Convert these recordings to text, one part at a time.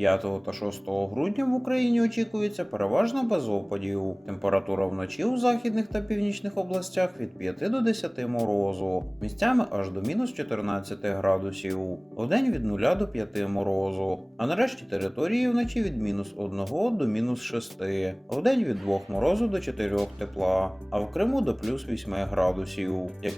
5 та 6 грудня в Україні очікується переважно без опадів. Температура вночі у західних та північних областях від 5 до 10 морозу, місцями аж до мінус 14 градусів, вдень від 0 до 5 морозу, а нарешті території вночі від мінус 1 до мінус 6, вдень від 2 морозу до 4 тепла, а в Криму до плюс 8 градусів. Як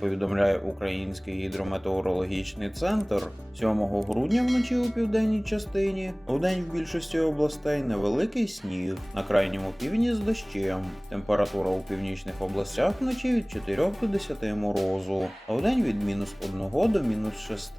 повідомляє Український гідрометеорологічний центр, 7 грудня вночі у південній частині, вдень в більшості областей невеликий сніг, на крайньому півдні з дощем. Температура у північних областях вночі від 4 до 10 морозу, а вдень від мінус 1 до мінус 6.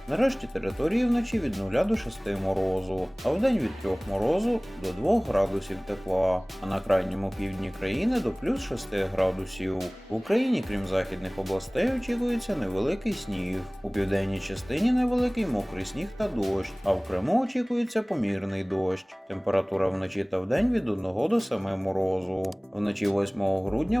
Нарешті території вночі від 0 до 6 морозу, а вдень від 3 морозу до 2 градусів тепла, а на крайньому півдні країни до плюс 6 градусів. В Україні, крім західних областей, очікується невеликий сніг. У південній частині невеликий мокрий сніг та дощ, а в Криму очікується помірний дощ. Температура вночі та вдень від 1 до 7 морозу. Вночі 8 грудня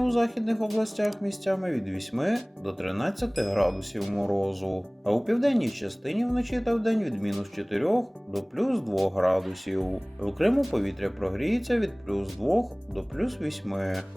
у західних областях місцями від 8 до 13 градусів морозу, а у південній частині вночі та вдень від мінус 4 до плюс 2 градусів. В Криму повітря прогріється від плюс 2 до плюс 8.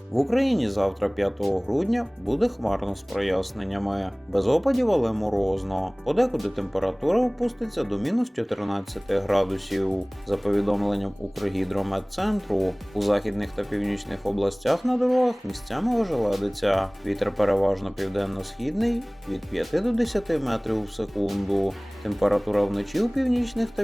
В Україні завтра 5 грудня буде хмарно з проясненнями, без опадів, але морозно. Подекуди температура опуститься до мінус 14 градусів. За повідомленням Укргідрометцентру, у західних та північних областях на дорогах місцями ожеледиться. Вітер переважно південно-східний від 5 до 10 метрів в секунду. Температура вночі у північних та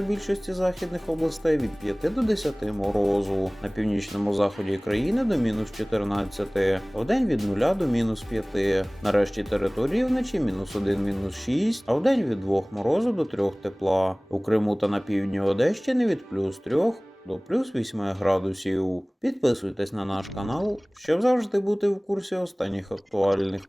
більшості західних областей від 5 до 10 морозу. На північному заході країни до мінус 14, вдень від 0 до мінус 5. Нарешті території вночі мінус 1, мінус 6, а вдень від 2 морозу до 3 тепла. У Криму та на півдні Одещини від плюс 3 до плюс 8 градусів. Підписуйтесь на наш канал, щоб завжди бути в курсі останніх актуальних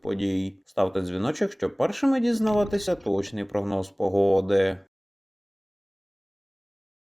подій. Ставте дзвіночок, щоб першими дізнаватися точний прогноз погоди.